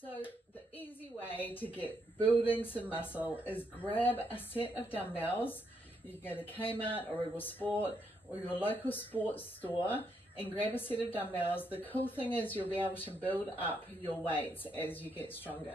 So the easy way to get building some muscle is grab a set of dumbbells. You can go to Kmart or Rebel Sport or your local sports store and grab a set of dumbbells. The cool thing is you'll be able to build up your weights as you get stronger.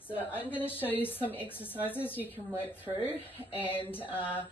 So I'm going to show you some exercises you can work through and uh,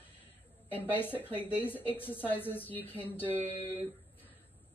and basically these exercises you can do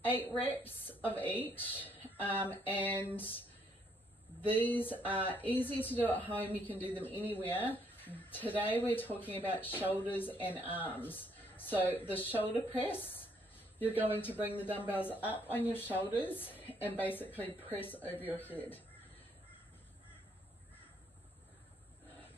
eight reps of each um, and these are easy to do at home. You can do them anywhere. Today we're talking about shoulders and arms. So the shoulder press, you're going to bring the dumbbells up on your shoulders and basically press over your head.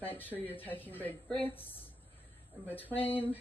Make sure you're taking big breaths in between.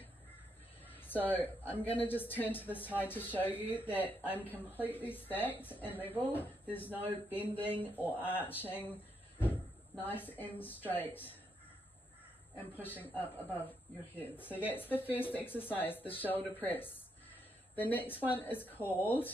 So I'm going to just turn to the side to show you that I'm completely stacked and level. There's no bending or arching. Nice and straight and pushing up above your head. So that's the first exercise, the shoulder press. The next one is called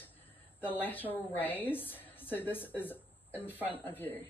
the lateral raise. So this is in front of you.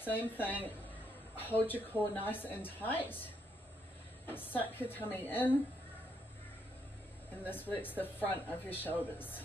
Same thing, hold your core nice and tight. Suck your tummy in and this works the front of your shoulders.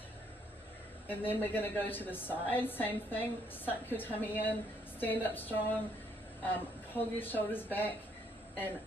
And then we're going to go to the side, same thing, suck your tummy in, stand up strong, um, pull your shoulders back, and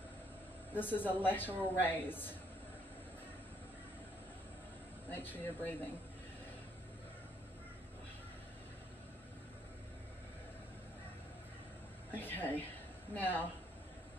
this is a lateral raise. Make sure you're breathing. Okay, now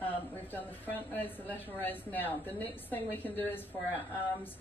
um, we've done the front raise, the lateral raise. Now, the next thing we can do is for our arms,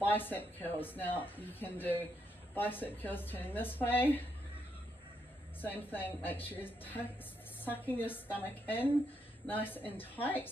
bicep curls. Now, you can do bicep curls turning this way. Same thing, make sure you're sucking your stomach in, nice and tight.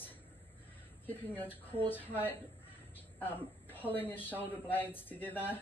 Keeping your core tight, um, pulling your shoulder blades together.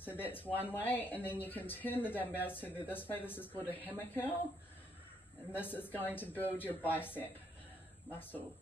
So that's one way, and then you can turn the dumbbells to this way. This is called a hammer curl, and this is going to build your bicep muscle.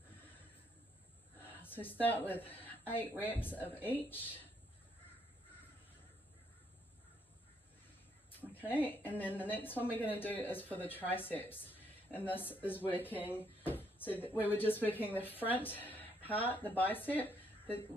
So start with eight reps of each. Okay, and then the next one we're going to do is for the triceps. And this is working, so we were just working the front part, the bicep.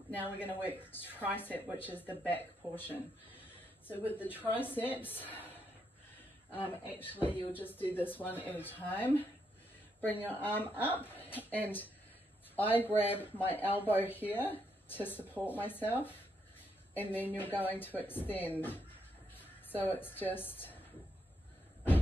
now we're going to work tricep, which is the back portion. So with the triceps, um, actually you'll just do this one at a time. Bring your arm up and I grab my elbow here to support myself and then you're going to extend. So it's just, if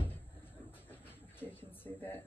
you can see that.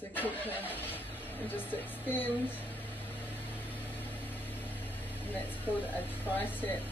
So keep your, and just extend. And that's called a tricep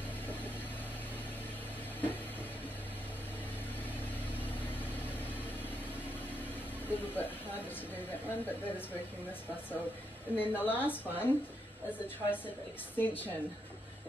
little bit harder to do that one, but that is working this muscle. And then the last one is a tricep extension.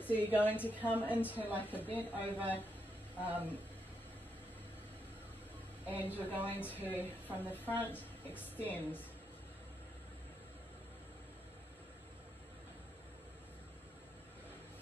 So you're going to come into like a bent over um, and you're going to, from the front, extend.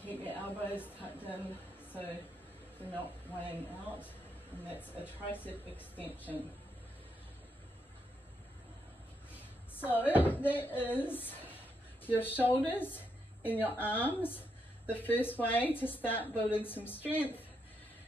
Keep your elbows tucked in so they're not weighing out and that's a tricep extension. So that is your shoulders and your arms. The first way to start building some strength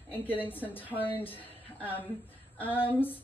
and getting some toned um, arms.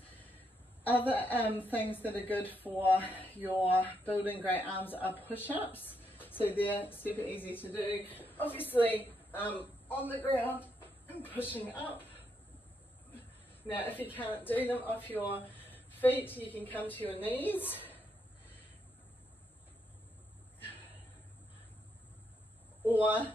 Other um, things that are good for your building great arms are push-ups. So they're super easy to do. Obviously um, on the ground and pushing up. Now if you can't do them off your feet, you can come to your knees or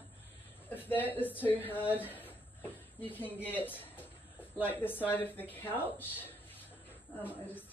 if that is too hard you can get like the side of the couch. Um, I just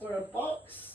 or a box.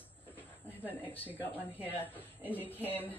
I haven't actually got one here. And you can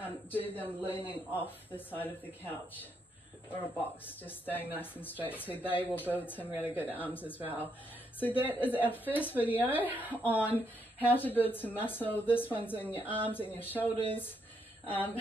um, do them leaning off the side of the couch or a box just staying nice and straight. So they will build some really good arms as well. So that is our first video on how to build some muscle. This one's in your arms and your shoulders. Um,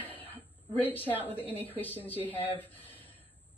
reach out with any questions you have.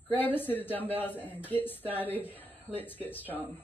Grab a set of dumbbells and get started. Let's get strong.